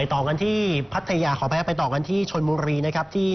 ไปต่อกันที่พัทยาขอไปไปต่อกันที่ชนบุรีนะครับที่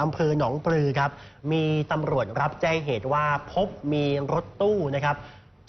อำเภอหนองปลือครับ มีตำรวจรับแจ้งเหตุว่าพบมีรถตู้นะครับ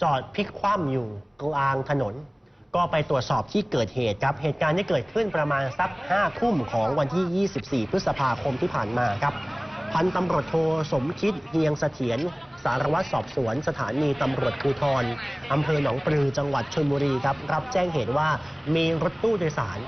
จอดพลิกคว่ำอยู่กลางถนน ก็ไปตรวจสอบที่เกิดเหตุครับ เหตุการณ์ที่เกิดขึ้นประมาณสัก5ทุ่มของวันที่ 24 พฤษภาคมที่ผ่านมาครับ พันตำรวจโทสมคิดเฮียงเสถียรสารวัตรสอบสวนสถานีตำรวจภูธรอำเภอหนองปลือจังหวัดชลบุรีครับรับแจ้งเหตุว่ามีรถตู้โดยสาร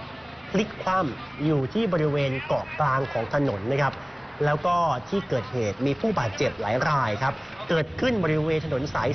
พลิกคว่ำอยู่ที่บริเวณเกาะกลางของถนนนะครับ แล้วก็ที่เกิดเหตุมีผู้บาดเจ็บหลายรายครับ เกิดขึ้นบริเวณถนนสาย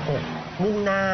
36 มุ่งหน้า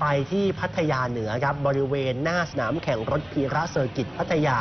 ไปที่พัทยาเหนือครับบริเวณหน้าสนามแข่งรถพีระเซอร์กิตพัทยา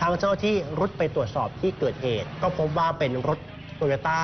ทางเจ้าหน้าที่รุดไปตรวจสอบที่เกิดเหตุ ก็พบว่าเป็นรถโตโยต้า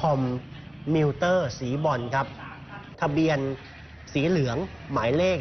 คอมมิวเตอร์สีบอลครับ ทะเบียนสีเหลืองหมายเลข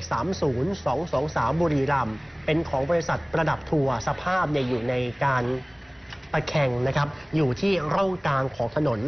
30223 บุรีรัมย์ เป็นของบริษัทประดับทัวร์สภาพเนี่ยอยู่ในการตะแคงนะครับอยู่ที่ร่องกลางของถนน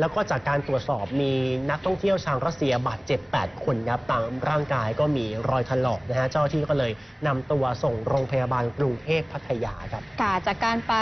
แล้วก็จากการตรวจสอบมีนักท่องเที่ยวชาวรัสเซียบาดเจ็บ 8 คนครับตามร่างกายก็มีรอยถลอกนะฮะเจ้าที่ก็เลยนำตัวส่งโรงพยาบาลกรุงเทพพัทยาครับ ค่ะจากการไป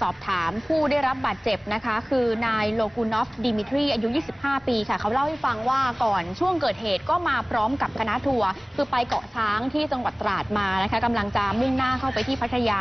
สอบถามผู้ได้รับบาดเจ็บนะคะ คือนายโลกูนอฟดิมิทรีอายุ 25 ปีค่ะ เขาเล่าให้ฟังว่าก่อนช่วงเกิดเหตุก็มาพร้อมกับคณะทัวร์คือไปเกาะช้างที่จังหวัดตราดมานะคะกำลังจะมุ่งหน้าเข้าไปที่พัทยา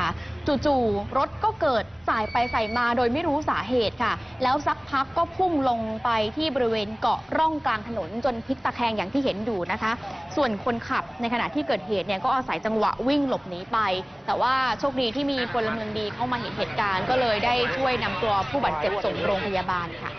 จู่ๆรถก็เกิดสายไปใส่มาโดยไม่รู้สาเหตุค่ะ แล้วสักพักก็พุ่งลงไปที่บริเวณเกาะร่องกลางถนนจนพลิกตะแคงอย่างที่เห็นอยู่นะคะ ส่วนคนขับในขณะที่เกิดเหตุเนี่ยก็อาศัยจังหวะวิ่งหลบหนีไป แต่ว่าโชคดีที่มีพลเมืองดีเข้ามาเห็นเหตุการณ์ก็เลยได้ช่วยนำตัวผู้บาดเจ็บส่งโรงพยาบาลค่ะ